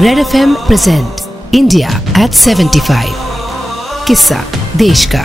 Red F M present India at 75 किस्सा देश का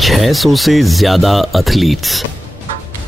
छह सौ से ज़्यादा एथलीट्स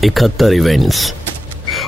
इकहत्तर इवेंट्स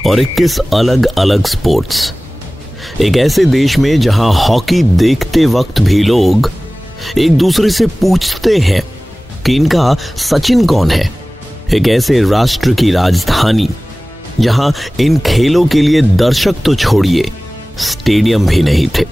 और 21 अलग अलग स्पोर्ट्स एक ऐसे देश में जहाँ हॉकी देखते वक्त भी लोग एक दूसरे से पूछते हैं कि इनका सचिन कौन है? एक ऐसे राष्ट्र की राजधानी। जहाँ इन खेलों के लिए दर्शक तो छोड़िए, स्टेडियम भी नहीं थे।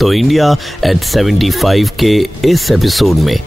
तो इंडिया एट 75 के इस एपिसोड में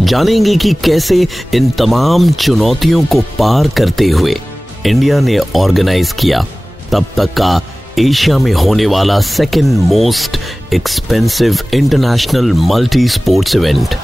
जानेंगे कि कैसे इन तमाम चुनौतियों को पार करते हुए इंडिया ने ऑर्गेनाइज किया। तब तक का एशिया में होने वाला second most expensive international multi sports event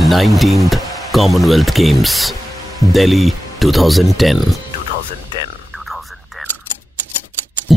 nineteen Commonwealth Games Delhi 2010 2010.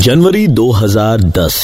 जनवरी 2010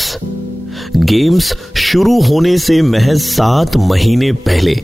गेम्स शुरू होने से महज सात महीने पहले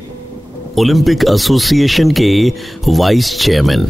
ओलंपिक एसोसिएशन के वाइस चेयरमैन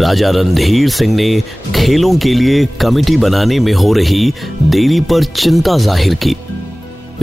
राजा रणधीर सिंह ने खेलों के लिए कमेटी बनाने में हो रही देरी पर चिंता ज़ाहिर की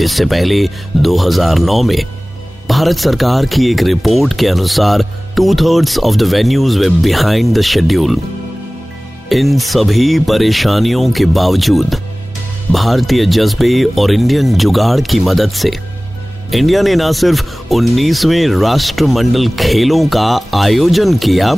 इससे पहले 2009 में भारत सरकार की एक रिपोर्ट के अनुसार two thirds of the venues way behind the schedule इन सभी परेशानियों के बावजूद, भारतीय जज्बे और इंडियन जुगाड़ की मदद से, इंडिया ने न सिर्फ़ 19वें राष्ट्रमंडल खेलों का आयोजन किया,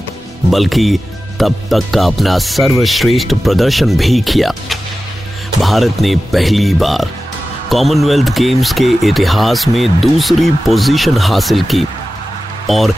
बल्कि तब तक का अपना सर्वश्रेष्ठ प्रदर्शन भी किया। भारत ने पहली बार कॉमनवेल्थ गेम्स के इतिहास में दूसरी पोजीशन हासिल की और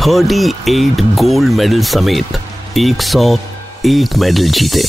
38 गोल्ड मेडल समेत 101 मेडल जीते।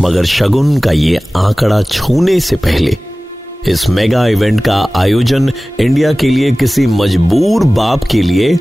मगर शगुन का ये आंकड़ा छूने से पहले इस मेगा इवेंट का आयोजन इंडिया के लिए किसी मजबूर बाप के लिए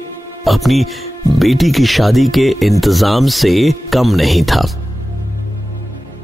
अपनी बेटी की शादी के इंतज़ाम से कम नहीं था।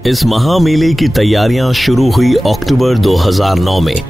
इस महामेले की तैयारियाँ शुरू हुई अक्टूबर 2009 में,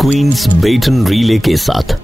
क्वींस बेटन रीले के साथ।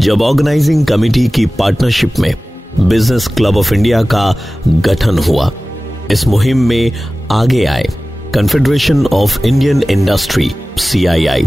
जब ऑर्गेनाइजिंग कमेटी की पार्टनरशिप में बिज़नेस क्लब ऑफ़ इंडिया का गठन हुआ, इस मुहिम में आगे आए confederation of Indian industry CII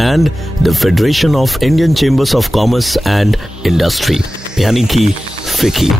and the federation of Indian chambers of commerce and industry यानी कि फिकी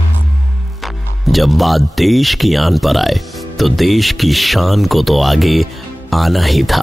जब बात देश की आन पर आए तो देश की शान को तो आगे आना ही था।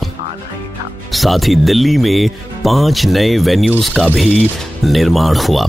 साथ ही दिल्ली में पाँच नए वेन्यूज का भी निर्माण हुआ।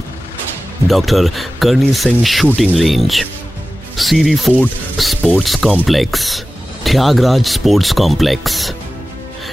Doctor Karni Singh shooting range, Siri fort sports complex, Thyagaraj sports complex,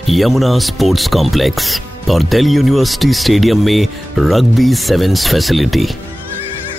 Yamuna sports complex और दिल्ली यूनिवर्सिटी स्टेडियम में रग्बी सेवेंस फैसिलिटी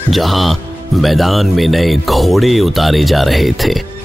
जहाँ मैदान में नए घोड़े उतारे जा रहे थे।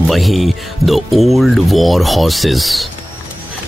वहीं the old war horses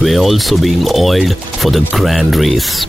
were also being oiled for the grand race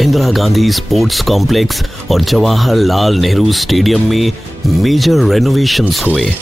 Indira Gandhi sports complex और जवाहरलाल नेहरू स्टेडियम में मेजर रेनोवेशन हुए।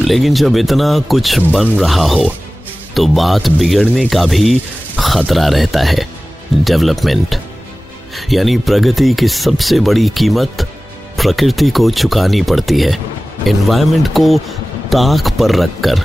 लेकिन जब इतना कुछ बन रहा हो तो बात बिगड़ने का भी खतरा रहता है। डेवलपमेंट यानी प्रगति की सबसे बड़ी कीमत प्रकृति को चुकानी पड़ती है। एनवायरमेंट को ताक पर रखकर।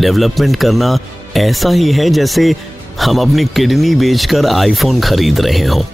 डेवलपमेंट करना ऐसा ही है जैसे हम अपनी किडनी बेचकर आईफोन खरीद रहे हो।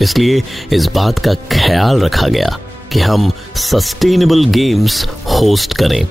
इसलिए इस बात का ख्याल रखा गया कि हम सस्टेनेबल गेम्स होस्ट करें।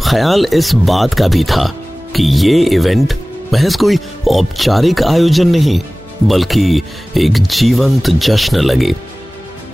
ख्याल इस बात का भी था कि ये इवेंट महज कोई औपचारिक आयोजन नहीं, बल्कि एक जीवंत जश्न लगे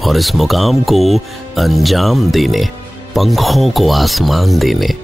और इस मुकाम को अंजाम देने, पंखों को आसमान देने।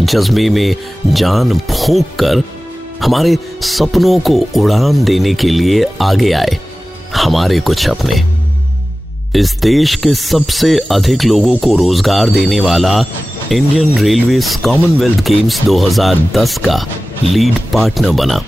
जज्बे में जान फूंक कर हमारे सपनों को उड़ान देने के लिए आगे आए, हमारे कुछ अपने इस देश के सबसे अधिक लोगों को रोज़गार देने वाला इंडियन रेलवे कॉमनवेल्थ गेम्स 2010 का लीड पार्टनर बना।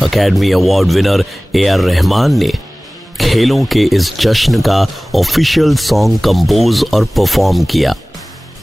Academy award winner A R Rahman ने खेलों के इस जश्न का ऑफिशियल सॉन्ग कंपोज और परफॉर्म किया।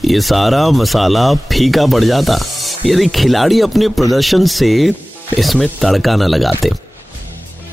ये सारा मसाला फीका पड़ जाता। यदि खिलाड़ी अपने प्रदर्शन से इसमें तड़का न लगाते।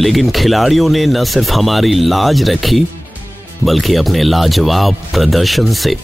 लेकिन खिलाड़ियों ने न सिर्फ़ हमारी लाज रखी, बल्कि अपने लाजवाब प्रदर्शन से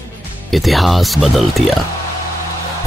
इतिहास बदल दिया।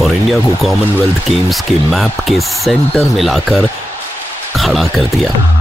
और इंडिया को कॉमनवेल्थ गेम्स के मैप के सेंटर में लाकर खड़ा कर दिया।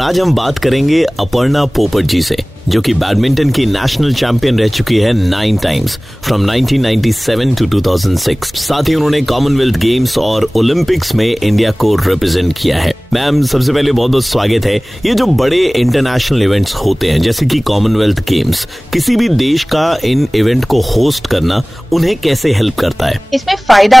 आज हम बात करेंगे अपर्णा पोपट जी से। जो कि बैडमिंटन की नेशनल चैंपियन रह चुकी है नाइन टाइम्स फ्रॉम 1997 टू 2006 साथ ही उन्होंने कॉमनवेल्थ गेम्स और ओलंपिक्स में इंडिया को रिप्रेजेंट किया है। मैम, सबसे पहले बहुत बहुत स्वागत है। ये जो बड़े इंटरनेशनल इवेंट्स होते हैं, जैसे कि कॉमनवेल्थ गेम्स किसी भी देश का इन इवेंट को होस्ट करना उन्हें कैसे हेल्प करता है? इसमें फ़ायदा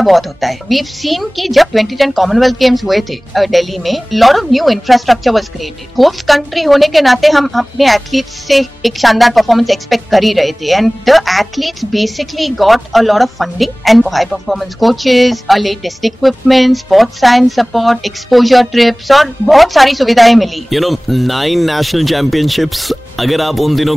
बहुत होता है। वी सीन की जब 2010 कॉमनवेल्थ गेम्स हुए थे दिल्ली में lot of new infrastructure was created host country होने के नाते हम अपने एथलीट से एक शानदार परफॉर्मेंस एक्सपेक्ट कर ही रहे थे। And the athletes basically got a lot of funding and high performance coaches latest equipment sports science support exposure trips और बहुत सारी सुविधाएँ मिली। You know nine national championships अगर आप उन दिनों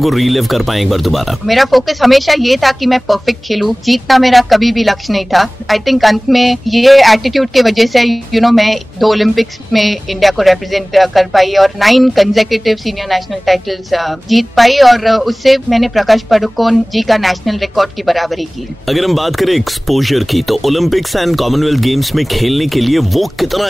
को रीलिव कर पाए एक बार दोबारा। मेरा फोकस हमेशा ये था कि मैं परफेक्ट खेलूं। जीतना मेरा कभी भी लक्ष्य नहीं था। आई थिंक अंत में ये एटीट्यूड के वजह से यू you नो know, मैं दो ओलंपिक्स में इंडिया को रिप्रेजेंट कर पाई और nine consecutive senior national titles जीत पाई और उससे मैंने प्रकाश पडुकोन जी का नेशनल रिकॉर्ड की बराबरी की। अगर हम बात करें एक्सपोजर की तो ओलंपिक्स एंड कॉमनवेल्थ गेम्स में खेलने के लिए वो कितना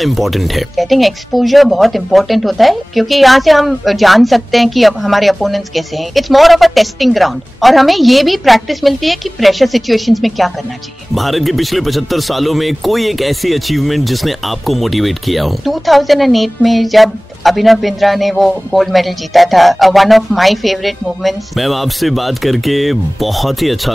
इम्पोर्टेंट है? आई थिंक एक्सपोजर बहुत इम्पोर्टेंट होता है क्योंकि यहाँ से हम जान सकते हैं कि अब हमारे अपोनेंट्स कैसे हैं? It's more of a testing ground और हमें ये भी प्रैक्टिस मिलती है कि प्रेशर सिचुएशन में क्या करना चाहिए। भारत के पिछले पचहत्तर सालों में कोई एक ऐसी अचीवमेंट जिसने आपको मोटिवेट किया हो? 2008 में जब अभिनव बिंद्रा ने वो गोल्ड मेडल जीता था one of my favourite movements ma'am आपसे बात करके बहुत ही अच्छा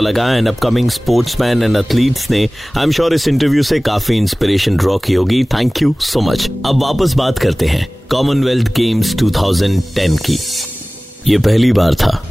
लगा and upcoming sportsman and athletes ने आई एम श्योर इस इंटरव्यू से काफ़ी इंस्पिरेशन ड्रॉ की होगी। थैंक यू सो मच अब वापस बात करते हैं कॉमनवेल्थ गेम्स 2010 की। ये पहली बार था,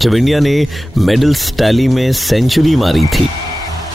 जब इंडिया ने मेडल स्टैली में सेंचुरी मारी थी।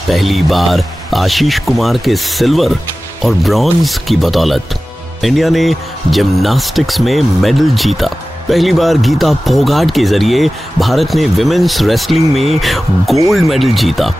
पहली बार आशीष कुमार के सिल्वर और ब्रॉन्ज की बदौलत। इंडिया ने जिम्नास्टिक्स में मेडल जीता। पहली बार गीता फोगाट के ज़रिए भारत ने विमेन्स रेसलिंग में गोल्ड मेडल जीता।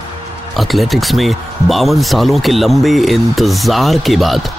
एथलेटिक्स में बावन सालों के लंबे इंतज़ार के बाद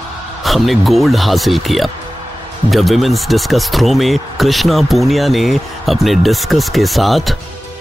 हमने गोल्ड हासिल किया। जब विमेन्स डिस्कस थ्रो में कृष्णा पूनिया ने अपने डिस्कस के साथ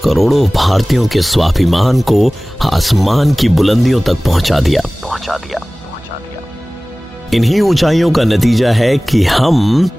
करोड़ों भारतीयों के स्वाभिमान को आसमान की बुलंदियों तक पहुँचा दिया। पहुँचा दिया पहुँचा दिया। इन्हीं ऊंचाइयों का नतीजा है कि हम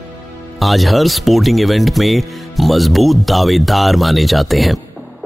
आज हर स्पोर्टिंग इवेंट में मज़बूत दावेदार माने जाते हैं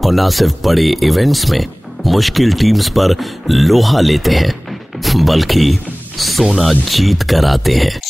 और ना सिर्फ़ बड़े इवेंट्स में मुश्किल टीम्स पर लोहा लेते हैं बल्कि सोना जीत कर आते हैं।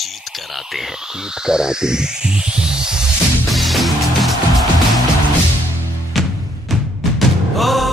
जीत कर आते हैं। जीत कर आते हैं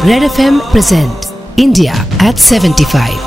red F M present India at 75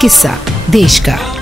किस्सा देश का।